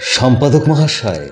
সম্পাদক মহাশয়,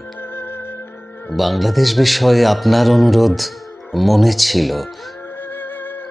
বাংলাদেশ বিষয়ে আপনার অনুরোধ মনে ছিল।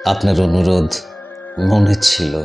আপনার অনুরোধ মনে ছিল।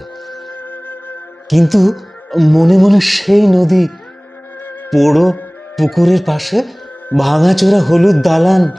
কিন্তু মনে মনে সেই নদী পোড়ো পুকুরের পাশে ভাঙাচোরা হলুদ দালান।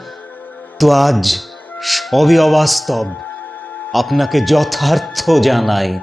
তো আজ সবই অবাস্তব। আপনাকে যথার্থ জানাই,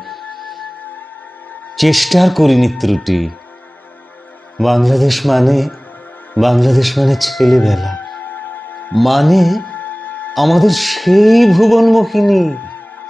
চেষ্টার করিনি ত্রুটি। বাংলাদেশ মানে বাংলাদেশ মানে ছেলেবেলা। মানে আমাদের সেই ভুবনমোহিনী।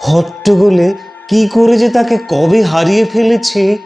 হট্টগোলে কি করে যে তাকে কবে হারিয়ে ফেলেছি?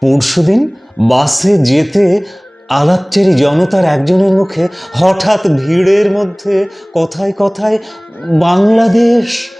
পরশুদিন বাসে যেতে আলাপচারী জনতার একজনের মুখে হঠাৎ ভিড়ের মধ্যে কথায় কথায়, বাংলাদেশ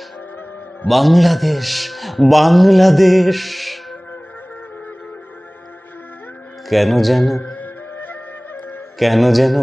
বাংলাদেশ বাংলাদেশ। কেন যেন কেন যেন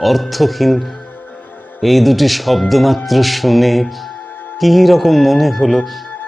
অর্থহীন এই দুটি শব্দ মাত্র শুনে কি রকম মনে হলো,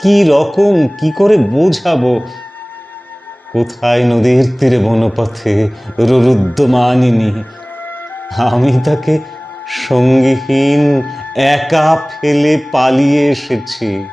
কি রকম, কি করে বোঝাবো? কোথায় নদীর তীরে বনপথে রুদ্ধমানিনী আমি তাকে সঙ্গীহীন, একা ফেলে পালিয়ে এসেছি।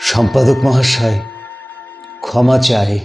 সম্পাদক মহাশয়, ক্ষমা চাই।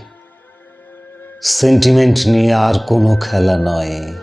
সেন্টিমেন্ট নিয়ে আর কোনো খেলা নয়।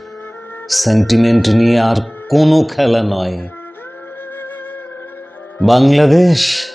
সেন্টিমেন্ট নিয়ে আর কোনো খেলা নয়। বাংলাদেশ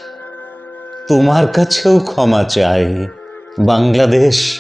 তোমার কাছেও ক্ষমা চাই। বাংলাদেশ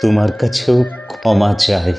তোমার কাছেও ক্ষমা চাই।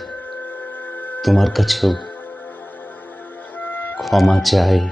তোমার কাছেও ক্ষমা চাই।